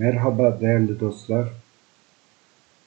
Merhaba değerli dostlar.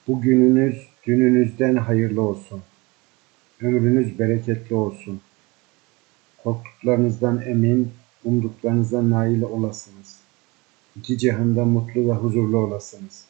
Bugününüz dününüzden hayırlı olsun. Ömrünüz bereketli olsun. Korktuklarınızdan emin, umduklarınızdan nail olasınız. İki cihanda mutlu ve huzurlu olasınız.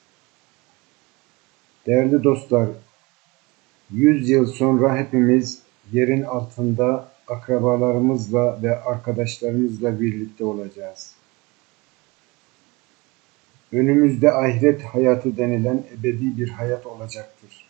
Değerli dostlar, yüz yıl sonra hepimiz yerin altında akrabalarımızla ve arkadaşlarımızla birlikte olacağız. Önümüzde ahiret hayatı denilen ebedi bir hayat olacaktır.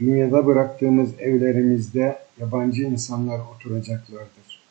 Dünyada bıraktığımız evlerimizde yabancı insanlar oturacaklardır.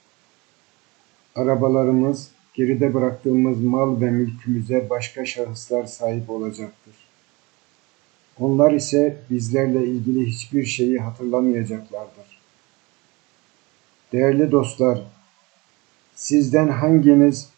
Arabalarımız, geride bıraktığımız mal ve mülkümüze başka şahıslar sahip olacaktır. Onlar ise bizlerle ilgili hiçbir şeyi hatırlamayacaklardır. Değerli dostlar, sizden hanginiz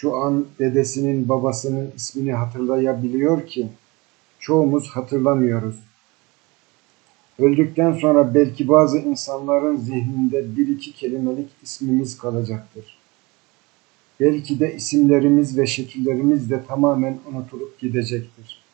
şu an dedesinin babasının ismini hatırlayabiliyor ki çoğumuz hatırlamıyoruz. Öldükten sonra belki bazı insanların zihninde bir iki kelimelik ismimiz kalacaktır. Belki de isimlerimiz ve şekillerimiz de tamamen unutulup gidecektir.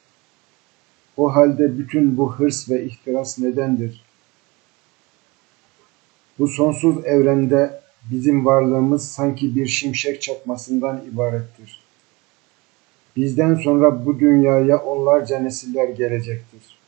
O halde bütün bu hırs ve ihtiras nedendir? Bu sonsuz evrende bizim varlığımız sanki bir şimşek çakmasından ibarettir. Bizden sonra bu dünyaya onlarca nesiller gelecektir.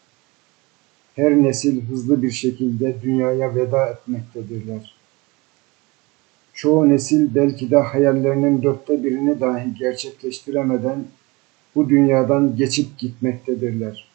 Her nesil hızlı bir şekilde dünyaya veda etmektedirler. Çoğu nesil belki de hayallerinin dörtte birini dahi gerçekleştiremeden bu dünyadan geçip gitmektedirler.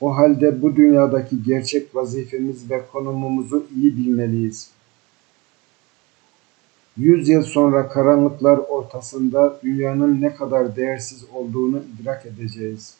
O halde bu dünyadaki gerçek vazifemiz ve konumumuzu iyi bilmeliyiz. Yüz yıl sonra karanlıklar ortasında dünyanın ne kadar değersiz olduğunu idrak edeceğiz.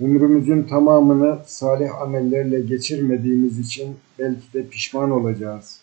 Ömrümüzün tamamını salih amellerle geçirmediğimiz için belki de pişman olacağız.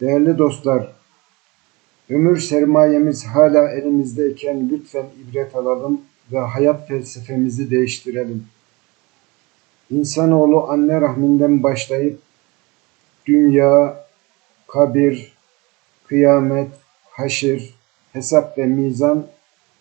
Değerli dostlar, ömür sermayemiz hala elimizdeyken lütfen ibret alalım ve hayat felsefemizi değiştirelim. İnsanoğlu anne rahminden başlayıp dünya, kabir, kıyamet, haşir, hesap ve mizan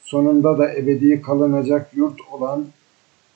sonunda da ebedi kalınacak yurt olan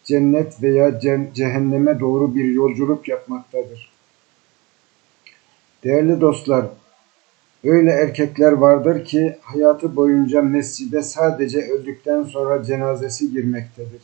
cennet veya cehenneme doğru bir yolculuk yapmaktadır. Değerli dostlar, öyle erkekler vardır ki hayatı boyunca mescide sadece öldükten sonra cenazesi girmektedir.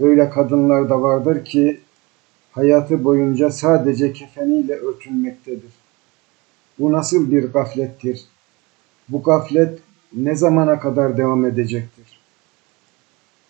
Öyle kadınlar da vardır ki hayatı boyunca sadece kefeniyle örtünmektedir. Bu nasıl bir gaflettir? Bu gaflet ne zamana kadar devam edecektir?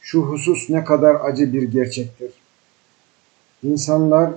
Şu husus ne kadar acı bir gerçektir. İnsanlar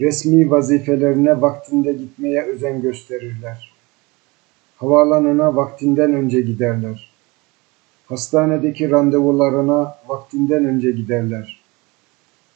resmi vazifelerine vaktinde gitmeye özen gösterirler. Havaalanına vaktinden önce giderler. Hastanedeki randevularına vaktinden önce giderler.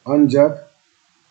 Ancak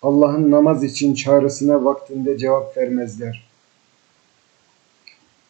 Allah'ın namaz için çağrısına vaktinde cevap vermezler.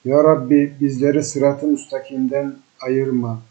Ya Rabbi bizleri sırat-ı müstakimden ayırma.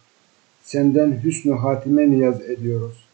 Senden hüsnü hatime niyaz ediyoruz.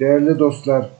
Değerli dostlar,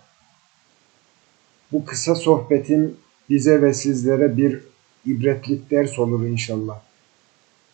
bu kısa sohbetim bize ve sizlere bir ibretlik ders olur inşallah.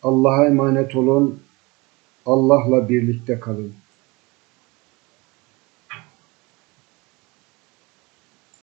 Allah'a emanet olun. Allah'la birlikte kalın.